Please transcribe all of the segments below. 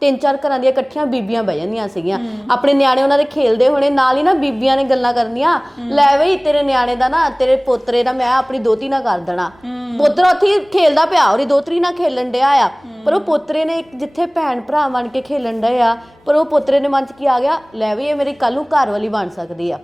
ਤਿੰਨ ਚਾਰ ਘਰਾਂ ਦੀਆਂ ਇਕੱਠੀਆਂ ਬੀਬੀਆਂ ਬਹਿ ਜਾਂਦੀਆਂ ਸੀਗੀਆਂ। ਆਪਣੇ ਨਿਆਣੇ ਉਹਨਾਂ ਦੇ ਖੇਲਦੇ ਹੋਣੇ ਨਾਲ ਹੀ ਨਾ ਬੀਬੀਆਂ ਨੇ ਗੱਲਾਂ ਕਰਨੀਆਂ। ਲੈ ਬਈ ਤੇਰੇ ਨਿਆਣੇ ਦਾ ਨਾ ਤੇਰੇ ਪੋਤਰੇ ਦਾ ਮੈਂ ਆਪਣੀ ਦੋਤੀ ਨਾਲ ਕਰ ਦੇਣਾ। ਪੋਤਰਾ ਉੱਥੇ ਹੀ ਖੇਲਦਾ ਪਿਆ ਉਹਦੀ ਦੋਤਰੀ ਨਾਲ ਖੇਲਣ ਡਿਆ ਆ। ਪਰ ਉਹ ਪੋਤਰੇ ਨੇ ਜਿੱਥੇ ਭੈਣ ਭਰਾ ਬਣ ਕੇ ਖੇਲਣ ਡਿਆ ਪਰ ਉਹ ਪੋਤਰੇ ਨੇ ਮਨ ਚ ਕੀ ਆ ਗਿਆ? ਲੈ ਵੀ ਇਹ ਮੇਰੀ ਕੱਲ ਨੂੰ ਘਰ ਵਾਲੀ ਬਣ ਸਕਦੀ ਆ।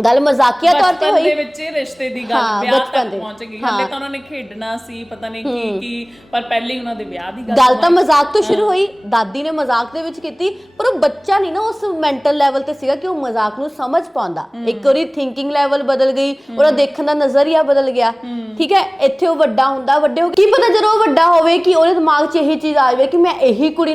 ਗੱਲ ਮਜ਼ਾਕੀਆ ਤੌਰ ਤੇ ਬਚਪਨ ਦੇ ਹੋਈ ਵਿੱਚ ਰਿਸ਼ਤੇ ਦੀ ਹਾਂ, ਗੱਲ ਵਿਆਹ ਬਚਪਨ ਤੱਕ ਦੇ। ਪਹੁੰਚ ਗਈ। ਹਾਂ। ਹਲੇ ਤਾਂ ਉਹਨਾਂ ਨੇ ਖੇਡਣਾ ਸੀ ਪਤਾ ਨਹੀਂ ਕੀ ਕੀ ਪਰ ਪਹਿਲੇ ਹੀ ਉਹਨਾਂ ਦੇ ਵਿਆਹ ਦੀ ਗੱਲ ਗੱਲ ਤਾਂ ਮਜ਼ਾਕ ਤੋਂ ਸ਼ੁਰੂ ਹੋਈ। ਦਾਦੀ ਨੇ ਮਜ਼ਾਕ ਦੇ ਵਿੱਚ ਕੀਤੀ ਪਰ ਉਹ ਬੱਚਾ ਨਹੀਂ ਨਾ ਉਸ ਮੈਂਟਲ ਲੈਵਲ ਤੇ ਸੀਗਾ ਕਿ ਉਹ ਮਜ਼ਾਕ ਨੂੰ ਸਮਝ ਪਾਉਂਦਾ। ਇੱਕ ਵਾਰੀ ਥਿੰਕਿੰਗ ਲੈਵਲ ਬਦਲ ਗਈ ਉਹਦਾ ਦੇਖਣ ਦਾ ਨਜ਼ਰੀਆ ਬਦਲ ਗਿਆ। ਠੀਕ ਹੈ? ਇੱਥੇ ਉਹ ਵੱਡਾ ਹੁੰਦਾ ਵੱਡੇ ਹੋ ਕੀ ਪਤਾ ਜਦੋਂ ਉਹ ਵੱਡਾ ਹੋਵੇ ਕਿ ਉਹਦੇ ਦਿਮਾਗ 'ਚ ਇਹੀ ਚੀਜ਼ ਆ ਜਾਵੇ ਕਿ ਮੈਂ ਇਹੀ ਕੁੜੀ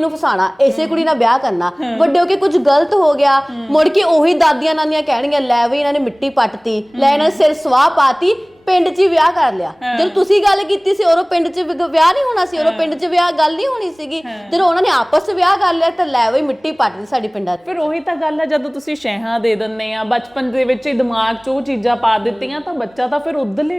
ਨੂੰ ਫਸਾਣਾ ਇਸੇ ਕੁੜੀ ਨਾਲ ਵਿਆਹ ਕਰਨਾ। ਵੱਡੇ ਹੋ ਕੇ ਕੁਝ ਗਲਤ ਹੋ ਗਿਆ ਮੁੜ ਕੇ ਉਹੀ ਦਾਦੀਆਂ ਨਾਨੀਆਂ ਕਹਿਣਗੀਆਂ ਲੈ ਵੀ ਇਹਨਾਂ ਨੇ ਮਿੱਟੀ ਪੱਟਤੀ ਲੈ ਇਹਨਾਂ ਨੇ ਸਿਰ ਸਵਾਹ ਪਾਤੀ ਪਿੰਡ 'ਚ ਹੀ ਵਿਆਹ ਕਰ ਲਿਆ। ਜਦੋਂ ਤੁਸੀਂ ਗੱਲ ਕੀਤੀ ਸੀ ਉਰੋਂ ਪਿੰਡ 'ਚ ਵਿਆਹ ਨਹੀਂ ਹੋਣਾ ਸੀ ਉਰੋਂ ਪਿੰਡ 'ਚ ਵਿਆਹ ਗੱਲ ਨਹੀਂ ਹੋਣੀ ਸੀਗੀ। ਜਦੋਂ ਉਹਨਾਂ ਨੇ ਆਪਸ 'ਚ ਵਿਆਹ ਕਰ ਲਿਆ ਤਾਂ ਲੈ ਬਈ ਮਿੱਟੀ ਪੱਟਦੀ ਸਾਡੀ ਪਿੰਡਾਂ 'ਚ। ਫਿਰ ਉਹੀ ਤਾਂ ਗੱਲ ਹੈ ਜਦੋਂ ਤੁਸੀਂ ਸ਼ਹਿਹਾਂ ਦੇ ਦਿੰਦੇ ਆ ਬਚਪਨ ਦੇ ਵਿੱਚ ਹੀ ਦਿਮਾਗ 'ਚ ਉਹ ਚੀਜ਼ਾਂ ਪਾ ਦਿੱਤੀਆਂ ਤਾਂ ਬੱਚਾ ਤਾਂ ਫਿਰ ਉਧਰਲੇ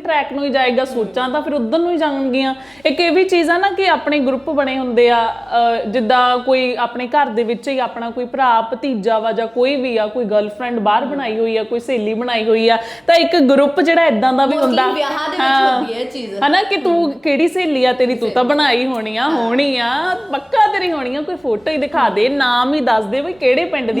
ਟਰੈਕ ਨੂੰ ਹੀ ਜਾਏਗਾ ਸੋਚਾਂ ਤਾਂ ਫਿਰ ਉਧਰ ਨੂੰ ਹੀ ਜਾਣਗੀਆਂ। ਇੱਕ ਇਹ ਵੀ ਚੀਜ਼ ਆ ਨਾ ਕਿ ਆਪਣੇ ਗਰੁੱਪ ਬਣੇ ਹੁੰਦੇ ਆ ਅਹ ਜਿੱਦਾਂ ਕੋਈ ਆਪਣੇ ਘਰ ਦੇ ਵਿੱਚ ਹੀ ਆਪਣਾ ਕੋਈ ਭਰਾ ਭਤੀਜਾ ਵਾ ਜਾਂ ਕੋਈ ਵੀ ਆ ਕੋਈ ਗਰਲਫ੍ਰੈਂਡ ਬਾਹਰ ਬਣਾਈ ਹੋਈ ਆ ਕੋਈ ਸਹੇਲੀ ਬਣਾਈ ਹੋਈ ਆ ਤਾਂ ਇੱਕ ਗਰੁੱਪ ਜਿਹੜਾ ਇਦਾਂ ਦਾ ਵੀ ਹੁੰਦਾ ਵਿਆਹਾਂ ਦੇ ਵਿੱਚ। ਹੁੰਦੀ ਹੈ ਇਹ ਚੀਜ਼। ਹਨਾ ਕਿ ਤੂੰ ਕਿਹੜੀ ਸਹੇਲੀ ਆ ਤੇਰੀ? ਤੂੰ ਤਾਂ ਬਣਾਈ ਹੋਣੀ ਆ ਹੋਣੀ ਆ ਪੱਕਾ ਤੇਰੀ ਹੋਣੀ ਆ ਕੋਈ ਫੋਟੋ ਹੀ ਦਿਖਾ ਦੇ ਨਾਮ ਹੀ ਦੱਸ ਦੇ ਵੀ ਕਿਹੜੇ ਪਿੰਡ ਦੀ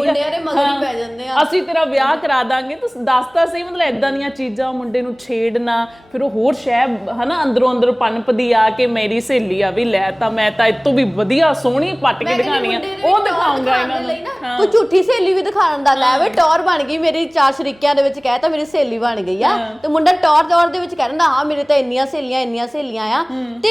ਆ। ਮੁੰਡਿਆਂ ਦੇ ਮਗਰ ਹੀ। ਪੈ ਜਾਂਦੇ ਆ। ਅਸੀਂ ਤੇਰਾ ਵਿਆਹ ਕਰਾ ਦਾਂਗੇ ਤੂੰ ਦੱਸ ਤਾਂ ਸਹੀ ਮਤਲਬ ਇਦਾਂ ਦੀਆਂ ਚੀਜ਼ਾਂ ਮੁੰਡੇ ਨੂੰ ਛੇੜਨਾ ਫਿਰ ਉਹ ਹੋਰ ਸ਼ੈ ਹਨਾ ਅੰਦਰੋਂ ਅੰਦਰ ਪਨਪਦੀ ਆ ਕਿ ਮੇਰੀ ਸਹੇਲੀ ਆ ਵੀ ਲੈ ਤਾਂ ਮੈਂ ਤਾਂ ਇਤੋਂ ਵੀ ਵਧੀਆ ਸੋਹਣੀ ਪੱਟ ਕੇ ਦਿਖਾਣੀ ਆ। ਉਹ ਦਿਖਾਉਂਗਾ ਇਹਨਾਂ ਨੂੰ। ਹਾਂ। ਕੋਈ ਝੂਠੀ ਸਹੇਲੀ ਵੀ ਦਿਖਾਉਣ ਦਾ ਲੈ ਵੇ ਟੌਰ ਬਣ ਗਈ ਮੇਰੀ ਚਾਰ ਸ਼ਰੀਕਿਆਂ ਦੇ ਵਿੱਚ ਕਹਿ ਤਾਂ ਮੇਰੀ ਸਹੇਲੀ ਬਣ ਗਈ ਆ ਤੇ ਮੁੰਡਾ ਟੌਰ ਟੌਰ ਦੇ ਵਿੱਚ ਕਹਿੰਦਾ ਹਾਂ ਮੇਰੇ ਤਾਂ ਇੰਨੀਆਂ ਸਹੇਲੀਆਂ ਇੰਨੀਆਂ ਸਹੇਲੀਆਂ ਆ। ਤੇ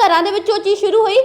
ਘਰਾਂ ਦੇ ਵਿੱਚ ਉਹ ਚੀਜ਼ ਸ਼ੁਰੂ ਹੋਈ।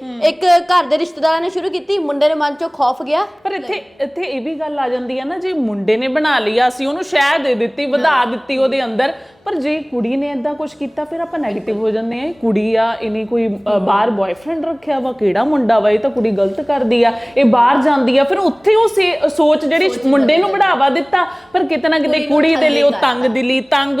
ਇੱਕ ਘਰ ਦੇ ਰਿਸ਼ਤੇਦਾਰਾਂ ਨੇ ਸ਼ੁਰੂ ਕੀਤੀ। ਮੁੰਡੇ ਦੇ ਮਨ ਚੋਂ ਖੌਫ ਗਿਆ। ਪਰ ਇੱਥੇ ਇੱਥੇ ਇਹ ਵੀ ਗੱਲ ਆ ਜਾਂਦੀ ਹੈ ਨਾ ਜੇ ਮੁੰਡੇ ਨੇ ਬਣਾ ਲਿਆ ਅਸੀਂ ਉਹਨੂੰ ਸ਼ਹਿ ਦੇ ਦਿੱਤੀ ਵਧਾ ਦਿੱਤੀ ਉਹਦੇ ਅੰਦਰ ਪਰ ਜੇ ਕੁੜੀ ਨੇ ਇਦਾਂ ਕੁਝ ਕੀਤਾ ਫਿਰ ਆਪਾਂ 네ਗੇਟਿਵ ਹੋ ਜਾਂਦੇ ਆ ਕੁੜੀ ਆ ਇਹਨੇ ਕੋਈ ਬਾਹਰ ਬॉयਫ੍ਰੈਂਡ ਰੱਖਿਆ ਵਾ ਕਿਹੜਾ ਮੁੰਡਾ ਵਾ ਇਹ ਤਾਂ ਕੁੜੀ ਗਲਤ ਕਰਦੀ ਆ। ਇਹ ਬਾਹਰ ਜਾਂਦੀ ਆ ਫਿਰ ਉੱਥੇ ਉਹ ਸੋਚ ਜਿਹੜੀ ਮੁੰਡੇ ਨੂੰ ਬੜਾਵਾ ਦਿੱਤਾ ਪਰ ਕਿਤੇ ਨਾ ਕਿਤੇ ਕੁੜੀ ਦੇ ਲਈ ਉਹ ਤੰਗ ਦਿਲੀ ਤੰਗ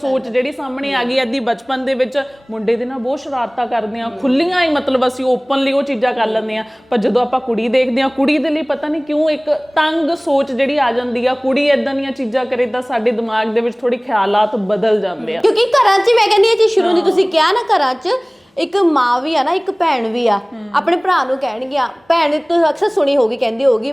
ਸੋਚ ਜਿਹੜੀ ਸਾਹਮਣੇ ਆ ਗਈ ਐਦੀ ਬਚਪਨ ਦੇ ਵਿੱਚ ਮੁੰਡੇ ਦੇ ਨਾਲ ਬਹੁਤ ਸ਼ਰਾਰਤਾਂ ਕਰਦੇ ਆ ਖੁੱਲੀਆਂ ਹੀ ਮਤਲਬ ਅਸੀਂ ਓਪਨਲੀ ਉਹ ਚੀਜ਼ਾਂ ਕਰ ਲੈਂਦੇ ਆ। ਪਰ ਜਦੋਂ ਆਪਾਂ ਕੁੜੀ ਦੇਖਦੇ ਆ ਕੁੜੀ ਦੇ ਲਈ ਪਤਾ ਨਹੀਂ ਕਿਉਂ ਇੱਕ ਤੰਗ ਸੋਚ ਜਿਹੜੀ ਆ ਜਾਂਦੀ ਆ ਕੁੜੀ ਇਦਾਂ ਦੀਆਂ ਚੀਜ਼ਾਂ ਕਰੇ ਤਾਂ ਸਾਡੇ ਦਿਮਾਗ ਦੇ ਵਿੱਚ ਥੋੜੀ ਖਿਆਲਾਤ ਬਦਲ ਜਾਂਦੇ ਆ। ਕਿਉਂਕਿ ਘਰਾਂ 'ਚ ਮੈਂ ਕਹਿੰਦੀ ਇਹ ਚੀਜ਼ ਸ਼ੁਰੂ ਦੀ ਤੁਸੀਂ ਕਿਹਾ ਨਾ ਘਰਾਂ 'ਚ ਇੱਕ ਮਾਂ ਵੀ ਆ ਨਾ ਇੱਕ ਭੈਣ ਵੀ ਆ ਆਪਣੇ ਭਰਾ ਨੂੰ ਕਹਿਣਗੀਆਂ ਭੈਣ ਤੁਸੀਂ ਅਕਸਰ ਸੁਣੀ ਹੋਗੀ ਕਹਿੰਦੀ ਹੋਗੀ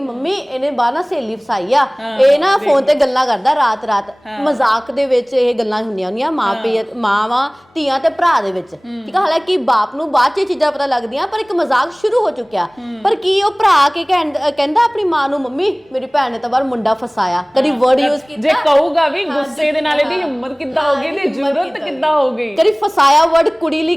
ਮੰਮੀ ਇਹਨੇ ਬਾਹਰ ਨਾ ਸਹੇਲੀ ਫਸਾਈ ਆ। ਇਹ ਨਾ ਫੋਨ ਤੇ ਗੱਲਾਂ ਕਰਦਾ ਰਾਤ ਰਾਤ ਮਜ਼ਾਕ ਦੇ ਵਿੱਚ ਇਹ ਗੱਲਾਂ ਹੁੰਦੀਆਂ ਹੁੰਦੀਆਂ ਮਾਂ ਪੇ ਮਾਵਾਂ ਧੀਆਂ ਤੇ ਭਰਾ ਦੇ ਵਿੱਚ। ਠੀਕ ਆ ਹਾਲਾਂਕਿ ਬਾਪ ਨੂੰ ਬਾਅਦ ਚ ਚੀਜ਼ਾਂ ਪਤਾ ਲੱਗਦੀਆਂ ਪਰ ਇੱਕ ਮਜ਼ਾਕ ਸ਼ੁਰੂ ਹੋ ਚੁੱਕਿਆ। ਪਰ ਕੀ ਉਹ ਭਰਾ ਕੇ ਕਹਿੰਦਾ ਆਪਣੀ ਮਾਂ ਨੂੰ ਮੰਮੀ ਮੇਰੀ ਭੈਣ ਨੇ ਤਾਂ ਬਾਹਰ ਮੁੰਡਾ ਫਸਾਇਆ। ਕਦੀ ਵਰਡ ਯੂਜ਼ ਕੀਤਾ? ਜੇ ਕਹੂਗਾ ਵੀ ਗੁੱਸੇ ਦੇ ਨਾਲ ਇਹਦੀ ਹਿੰਮਤ ਕਿੱਦਾਂ ਹੋ ਗਈ ਤੇ ਜ਼ਰੂਰਤ ਕਿੱਦਾਂ ਹੋ ਗਈ? ਕਦੀ ਫਸਾਇਆ ਵਰਡ ਕੁੜੀ ਲਈ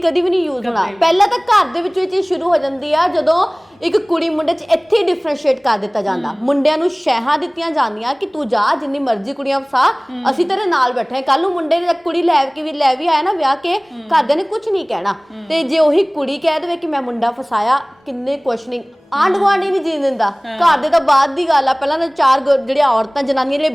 ਕਦੀ ਵੀ ਨਹੀਂ ਯੂਜ਼ ਹੋਣਾ ਪਹਿਲਾਂ ਤਾਂ ਘਰ ਦੇ ਵਿੱਚੋਂ ਇਹ ਚੀਜ਼ ਸ਼ੁਰੂ ਹੋ ਜਾਂਦੀ ਆ ਜਦੋਂ ਇੱਕ ਕੁੜੀ ਮੁੰਡੇ 'ਚ ਇੱਥੇ ਡਿਫਰੈਂਸ਼ੀਏਟ ਕਰ ਦਿੱਤਾ ਜਾਂਦਾ। ਮੁੰਡਿਆਂ ਨੂੰ ਸ਼ਹਿਹਾਂ ਦਿੱਤੀਆਂ ਜਾਂਦੀਆਂ ਕਿ ਤੂੰ ਜਾ ਜਿੰਨੀ ਮਰਜ਼ੀ ਕੁੜੀਆਂ ਫਸਾ ਅਸੀਂ ਤੇਰੇ ਨਾਲ ਬੈਠੇ ਕੱਲ ਨੂੰ ਮੁੰਡੇ ਨੇ ਕੁੜੀ ਲੈ ਕੇ ਵੀ ਲੈ ਵੀ ਆਇਆ ਨਾ ਵਿਆਹ ਕੇ ਘਰਦਿਆਂ ਨੇ ਕੁਝ ਨਹੀਂ ਕਹਿਣਾ। ਤੇ ਜੇ ਉਹੀ ਕੁੜੀ ਕਹਿ ਦੇਵੇ ਕਿ ਮੈਂ ਮੁੰਡਾ ਫਸਾਇਆ ਕਿੰਨੇ ਕੁਐਸਚਨਿੰਗ ਆਂਢ ਗੁਆਂਢ ਨਹੀਂ ਜੀਣ ਦਿੰਦਾ। ਘਰ ਦੇ ਤਾਂ ਬਾਅਦ ਦੀ ਗੱਲ ਆ ਪਹਿਲਾਂ ਤਾਂ ਚਾਰ ਗ- ਜਿਹੜੀਆਂ ਔਰਤਾਂ ਜਨਾਨੀਆਂ ਜਿਹੜੇ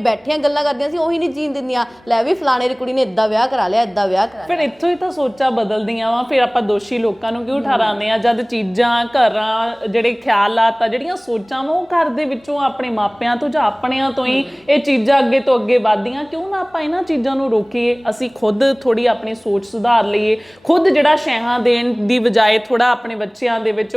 ਬੈਠੀਆਂ ਗੱਲਾਂ ਕਰਦੀਆਂ ਸੀ ਉਹੀ ਨਹੀਂ ਜੀਣ ਦਿੰਦੀਆਂ। ਲੈ ਵੀ ਫਲਾਣੇ ਦੀ ਕੁੜੀ ਨੇ ਇਦਾਂ ਵਿਆਹ ਕਰਾ ਲਿਆ ਇਦਾਂ ਵਿਆਹ ਕਰਾ ਫਿਰ ਇੱਥੋਂ ਹੀ ਤਾਂ ਸੋਚਾਂ ਬਦਲਦੀਆਂ ਵਾ ਫਿਰ ਆਪਾਂ ਦੋਸ਼ੀ ਲੋਕਾਂ ਨੂੰ ਕਿਉਂ ਠਹਿਰਾਉਂਦੇ ਆ? ਜਦ ਚੀਜ਼ਾਂ ਘਰਾਂ ਜਿਹੜੇ ਖਿਆਲਾਤ ਆ ਜਿਹੜੀਆਂ ਸੋਚਾਂ ਵਾ ਉਹ ਘਰ ਦੇ ਵਿੱਚੋਂ ਆਪਣੇ ਮਾਪਿਆਂ ਤੋਂ ਜਾਂ ਆਪਣਿਆਂ ਤੋਂ ਹੀ ਇਹ ਚੀਜ਼ਾਂ ਅੱਗੇ ਤੋਂ ਅੱਗੇ ਵਧਦੀਆਂ। ਕਿਉਂ ਨਾ ਆਪਾਂ ਇਹਨਾਂ ਚੀਜ਼ਾਂ ਨੂੰ ਰੋਕੀਏ? ਅਸੀਂ ਖੁਦ ਥੋੜੀ ਆਪਣੀ ਸੋਚ ਸੁਧਾਰ ਲਈਏ। ਖੁਦ ਜਿਹੜਾ ਸ਼ਹਿਹਾਂ ਦੇਣ ਦੀ ਬਜਾਏ ਥੋੜਾ ਆਪਣੇ ਬੱਚਿਆਂ ਦੇ ਵਿੱਚ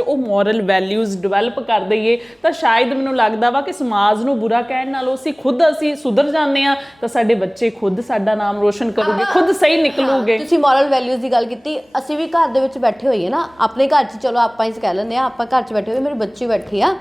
ਉਹ ਮੋਰਲ ਵੈਲਿਊਜ਼ ਡਿਵੈਲਪ ਕਰ ਦਈਏ ਤਾਂ ਸ਼ਾਇਦ ਮੈਨੂੰ ਲੱਗਦਾ ਵਾ ਕਿ ਸਮਾਜ ਨੂੰ ਬੁਰਾ ਕਹਿਣ ਨਾਲੋਂ ਅਸੀਂ ਖੁਦ ਅਸੀਂ ਸੁਧਰ ਜਾਂਦੇ ਆ ਤਾਂ ਸਾਡੇ ਬੱਚੇ ਖੁਦ ਸਾਡਾ ਨਾਮ ਰੋਸ਼ਨ ਕਰੂਗੇ ਖੁਦ ਸਹੀ ਨਿਕਲੂਗੇ। ਤੁਸੀਂ ਮੋਰਲ ਵੈਲਿਊਜ਼ ਦੀ ਗੱਲ ਕੀਤੀ ਅਸੀਂ ਵੀ ਘਰ ਦੇ ਵਿੱਚ ਬੈਠੇ ਹੋਈਏ ਨਾ ਆਪਣੇ ਘਰ 'ਚ ਚਲੋ ਆਪਾਂ ਹੀ ਕਹਿ ਲੈਂਦੇ ਆ ਆਪਾਂ ਘਰ 'ਚ ਬੈਠੇ ਹੋਏ ਮੇਰੇ ਬੱਚੇ ਬੈਠੇ ਆ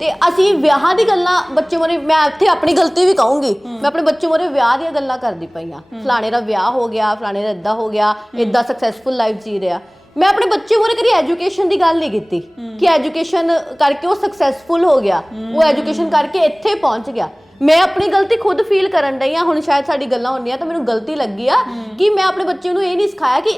ਤੇ ਅਸੀਂ ਵਿਆਹਾਂ ਦੀ ਗੱਲਾਂ ਬੱਚੇ ਮੋਰੇ ਮੈਂ ਇੱਥੇ ਆਪਣੀ ਗਲਤੀ ਵੀ ਕਹੂੰਗੀ ਮੈਂ ਆਪਣੇ ਬੱਚੇ ਮੋਰੇ ਵਿਆਹ ਦੀਆਂ ਗੱਲਾਂ ਕਰਦੀ ਪਈ ਆ ਫਲਾਣੇ ਦਾ ਵਿਆਹ ਹੋ ਗਿਆ ਫਲਾਣੇ ਦਾ ਇਦਾਂ ਹੋ ਗਿਆ ਇਦਾਂ ਸਕਸੈਸਫੁਲ ਲਾਈਫ ਜੀ ਰਿਹਾ। ਮੈਂ ਆਪਣੇ ਬੱਚੇ ਮੋਰੇ ਕਦੀ ਐਜੂਕੇਸ਼ਨ ਦੀ ਗੱਲ ਨਹੀਂ ਕੀਤੀ ਕਿ ਐਜੂਕੇਸ਼ਨ ਕਰਕੇ ਉਹ ਸਕਸੈਸਫੁਲ ਹੋ ਗਿਆ ਉਹ ਐਜੂਕੇਸ਼ਨ ਕਰਕੇ ਇੱਥੇ ਪਹੁੰਚ ਗਿਆ। ਮੈਂ ਆਪਣੀ ਗਲਤੀ ਖੁਦ ਫੀਲ ਕਰਨ ਡਈ ਆ ਹੁਣ ਸ਼ਾਇਦ ਸਾਡੀ ਗੱਲਾਂ ਹੁੰਦੀਆਂ ਤਾਂ ਮੈਨੂੰ ਗਲਤੀ ਲੱਗੀ ਆ ਕਿ ਮੈਂ ਆਪਣੇ ਬੱਚੇ ਨੂੰ ਇਹ ਨਹੀਂ ਸਿਖਾਇਆ ਕਿ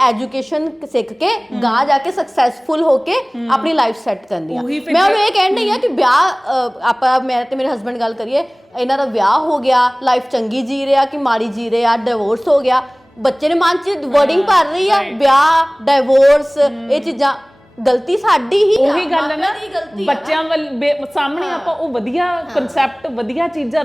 ਐਜੂਕੇਸ਼ਨ ਸਿੱਖ ਕੇ ਗਾਂ ਜਾ ਕੇ ਸਕਸੈਸਫੁਲ ਹੋ ਕੇ ਆਪਣੀ ਲਾਈਫ ਸੈੱਟ ਕਰਨੀ ਆ ਉਹੀ ਫਿਰ ਮੈਂ ਉਹਨੂੰ ਇਹ ਕਹਿਣ ਡਈ ਆ ਕਿ ਵਿਆਹ ਅ, ਆਪਾਂ ਮੈਂ ਤੇ ਮੇਰੇ ਹਸਬੰਡ ਗੱਲ ਕਰੀਏ ਇਹਨਾਂ ਦਾ ਵਿਆਹ ਹੋ ਗਿਆ ਲਾਈਫ ਚੰਗੀ ਜੀ ਰਿਹਾ ਕਿ ਮਾੜੀ ਜੀ ਰਿਹਾ ਡਿਵੋਰਸ ਹੋ ਗਿਆ। ਬੱਚੇ ਨੇ ਮਨ ਚ ਵਰਡਿੰਗ ਭਰ ਰਹੀ ਆ ਵਿਆਹ ਡਿਵੋਰਸ ਇਹ ਚੀਜ਼ਾਂ। ਗਲਤੀ ਸਾਡੀ ਹੀ ਆ, ਉਹੀ ਗੱਲ ਹੈ ਨਾ ਮਾਪਿਆਂ ਦੀ ਗਲਤੀ ਆ ਨਾ। ਬੱਚਿਆਂ ਵੱਲ ਬੇ- ਸਾਹਮਣੇ ਆਪਾਂ ਉਹ ਵਧੀਆ ਕਨਸੈਪਟ ਵਧੀਆ ਚੀਜ਼ਾਂ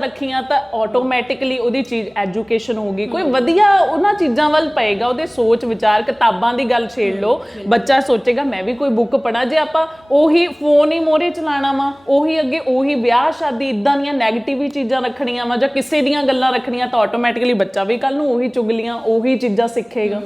ਰੱਖੀਆਂ ਤਾਂ ਆਟੋਮੈਟਿਕਲੀ ਉਹਦੀ ਚੀਜ਼ ਐਜੂਕੇਸ਼ਨ ਹੋਊਗੀ। ਕੋਈ ਵਧੀਆ ਉਹਨਾਂ ਚੀਜ਼ਾਂ ਵੱਲ ਪਏਗਾ ਉਹਦੇ ਸੋਚ ਵਿਚਾਰ ਕਿਤਾਬਾਂ ਦੀ ਗੱਲ ਛੇੜ ਲਓ। ਬੱਚਾ ਸੋਚੇਗਾ ਮੈਂ ਵੀ ਕੋਈ ਬੁੱਕ ਪੜਾਂ ਜੇ ਆਪਾਂ ਉਹੀ ਫੋਨ ਹੀ ਮੋਰੇ ਚਲਾਣਾ ਵਾ ਉਹੀ ਅੱਗੇ ਉਹੀ ਵਿਆਹ ਸ਼ਾਦੀ ਇਦਾਂ ਦੀਆਂ 네ਗੇਟਿਵ ਹੀ ਚੀਜ਼ਾਂ ਰੱਖਣੀਆਂ ਵਾ ਜਾਂ ਕਿਸੇ ਦੀਆਂ ਗੱਲਾਂ ਰੱਖਣੀਆਂ ਤਾਂ ਆਟੋਮੈਟਿਕਲੀ ਬੱਚਾ ਵੀ ਕੱਲ ਨੂੰ ਉਹੀ ਚੁਗਲੀਆਂ ਉਹੀ ਚੀਜ਼ਾਂ ਸਿੱਖੇਗਾ।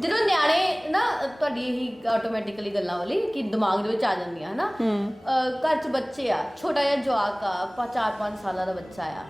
ਜਦੋਂ ਨਿਆਣੇ ਨਾ ਤੁਹਾਡੀ ਇਹੀ ਆਟੋਮੈਟਿਕਲੀ ਗੱਲਾਂ ਵਾਲੀ ਕਿ ਦਿਮਾਗ ਦੇ ਵਿੱਚ ਆ ਜਾਂਦੀਆਂ ਹਨਾ? ਅਹ ਘਰ 'ਚ ਬੱਚੇ ਆ ਛੋਟਾ ਜਿਹਾ ਜਵਾਕ ਆ 4-5 ਸਾਲਾਂ ਦਾ ਬੱਚਾ ਆ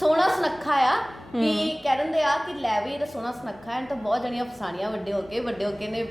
ਸੋਹਣਾ ਸੁਨੱਖਾ ਆ ਕਿ ਕਹਿ ਦਿੰਦੇ ਆ ਕਿ ਲੈ ਵੀ ਇਹ ਤਾਂ ਸੋਹਣਾ ਸੁਨੱਖਾ ਹੈ ਤਾਂ ਬਹੁਤ ਜਣੀਆਂ ਫਸਾਣੀਆਂ ਵੱਡੇ ਹੋ ਕੇ ਵੱਡੇ ਹੋ ਕੇ ਨੇ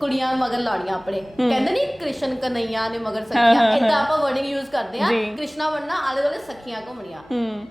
ਕੁੜੀਆਂ ਮਗਰ ਲਾੜੀਆਂ ਆਪਣੇ। ਕਹਿੰਦੇ ਨਹੀਂ ਕ੍ਰਿਸ਼ਨ ਕਨਈਆ ਨੇ ਮਗਰ ਸਖੀਆਂ ਇਦਾਂ ਆਪਾਂ ਵਰਡਿੰਗ ਯੂਜ਼ ਕਰਦੇ ਆ। ਕ੍ਰਿਸ਼ਨਾ ਬਣਨਾ ਆਲੇ ਦੁਆਲੇ ਸਖੀਆਂ ਘੁੰਮਣੀਆਂ।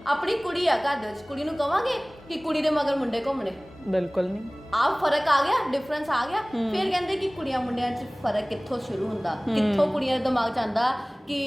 ਆਪਣੀ ਕੁੜੀ ਆ ਘਰ ਦੇ ਵਿੱਚ ਕੁੜੀ ਨੂੰ ਕਵਾਂਗੇ ਕਿ ਕੁੜੀ ਦੇ ਮਗਰ ਮੁੰਡੇ ਘੁੰਮਣੇ। ਬਿਲਕੁਲ ਨਹੀਂ। ਆ ਫ਼ਰਕ ਆ ਗਿਆ ਡਿਫਰੈਂਸ ਆ ਗਿਆ। ਫਿਰ ਕਹਿੰਦੇ ਕਿ ਕੁੜੀਆਂ ਮੁੰਡਿਆਂ 'ਚ ਫ਼ਰਕ ਕਿੱਥੋਂ ਸ਼ੁਰੂ ਹੁੰਦਾ? ਕਿੱਥੋਂ ਕੁੜੀਆਂ ਦੇ ਦਿਮਾਗ 'ਚ ਆਂਦਾ ਕਿ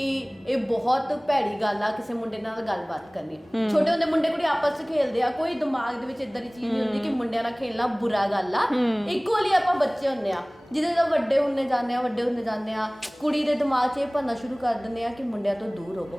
ਇਹ ਬਹੁਤ ਭੈੜੀ ਗੱਲ ਆ ਕਿਸੇ ਮੁੰਡੇ ਨਾਲ ਗੱਲਬਾਤ ਕਰਨੀ? ਛੋਟੇ ਹੁੰਦੇ ਮੁੰਡੇ ਕੁੜੀ ਆਪਸ 'ਚ ਖੇਲਦੇ ਆ ਕੋਈ ਦਿਮਾਗ ਦੇ ਵਿੱਚ ਇਦਾਂ ਦੀ ਚੀਜ਼ ਨਹੀਂ ਹੁੰਦੀ ਕਿ ਮੁੰਡਿਆਂ ਨਾਲ ਖੇਲਣਾ ਬੁਰਾ ਗੱਲ ਆ। ਇਕੁਅਲੀ ਆਪਾਂ ਬੱਚੇ ਹੁੰਦੇ ਆ ਜਿਹਦੇ ਤੋਂ ਵੱਡੇ ਹੁੰਦੇ ਜਾਂਦੇ ਆ ਵੱਡੇ ਹੁੰਦੇ ਜਾਂਦੇ ਆ ਕੁੜੀ ਦੇ ਦਿਮਾਗ 'ਚ ਇਹ ਭਰਨਾ ਸ਼ੁਰੂ ਕਰ ਦਿੰਦੇ ਆ ਕਿ ਮੁੰਡਿਆਂ ਤੋਂ ਦੂਰ ਰਹੋ।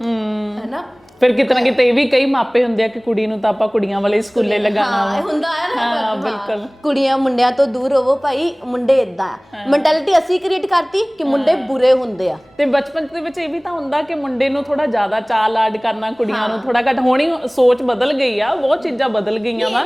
ਹੈਨਾ? ਫਿਰ ਕਿਤਨਾ ਕਿਤੇ ਇਹ ਵੀ ਕਈ ਮਾਪੇ ਹੁੰਦੇ ਆ ਕਿ ਕੁੜੀ ਨੂੰ ਤਾਂ ਆਪਾਂ ਕੁੜੀਆਂ ਵਾਲੇ ਸਕੂਲੇ ਇਹ ਹੁੰਦਾ ਹੈ ਨਾ ਹਾਂ, ਬਿਲਕੁਲ। ਕੁੜੀਆਂ ਮੁੰਡਿਆਂ ਤੋਂ ਦੂਰ ਹੋਵੋ ਭਾਈ ਮੁੰਡੇ ਇਦਾਂ ਮੈਂਟੈਲਿਟੀ ਅਸੀਂ ਕ੍ਰੀਏਟ ਕਰਤੀ ਕਿ ਮੁੰਡੇ ਬੁਰੇ ਹੁੰਦੇ ਆ। ਤੇ ਬਚਪਨ ਦੇ ਵਿੱਚ ਇਹ ਵੀ ਤਾਂ ਹੁੰਦਾ ਕਿ ਮੁੰਡੇ ਨੂੰ ਥੋੜਾ ਜ਼ਿਆਦਾ ਚਾਲ ਆਡ ਕਰਨਾ ਕੁੜੀਆਂ ਨੂੰ ਥੋੜਾ ਘੱਟ। ਹੋਣੀ ਸੋਚ ਬਦਲ ਗਈ ਆ ਬਹੁਤ ਚੀਜ਼ਾਂ ਬਦਲ ਗਈਆਂ ਵਾ।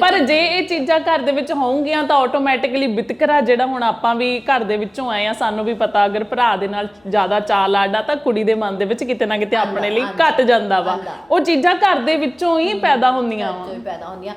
ਪਰ ਜੇ ਇਹ ਚੀਜ਼ਾਂ ਘਰ ਦੇ ਵਿੱਚ ਹੋਣਗੀਆਂ ਤਾਂ ਆਟੋਮੈਟਿਕਲੀ ਵਿਤਕਰਾ ਜਿਹੜਾ ਹੁਣ ਆਪਾਂ ਵੀ ਘਰ ਦੇ ਵਿੱਚੋਂ ਆਏ ਆ ਸਾਨੂੰ ਵੀ ਪਤਾ ਅਗਰ ਭਰਾ ਦੇ ਨਾਲ ਜ਼ਿਆਦਾ ਚਾਲ ਆਡਾ ਤਾਂ ਕੁੜੀ ਦੇ ਮਨ ਦੇ ਵਿੱਚ ਕਿਤੇ ਨਾ ਕਿਤੇ ਆਪਣੇ ਲਈ ਘਟ ਜਾਂਦਾ ਵਾ। ਉਹ ਚੀਜ਼ਾਂ ਘਰ ਦੇ ਵਿੱਚੋਂ ਹੀ ਪੈਦਾ ਹੁੰਦੀਆਂ ਵੀ। ਪੈਦਾ ਹੁੰਦੀਆਂ।